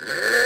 Grrrr.